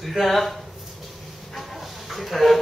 สวัสดีครับสวัสดีครับ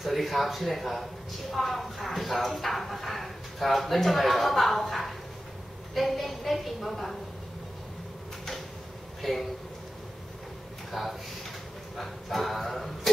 สวัสดีครับ ชื่ออะไรครับ ชื่ออ้อมค่ะครับที่สามค่ะ ครับเล่นยังไงครับเบาๆค่ะ เล่นเล่นเล่นเพลงเบาๆเพลงครับสาม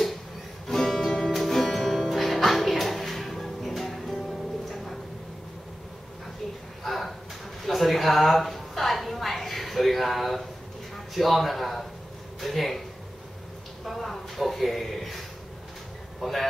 สวัสดีครับ สวัสดีใหม่สวัสดีครับ ชื่ออ้อมนะครับเป็นเพลงโอเคพร้อมนะ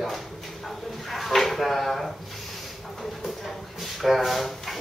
ยอดขอบคุณค่ะขอบคุณครับขอบคุณคุณโจค่ะครับ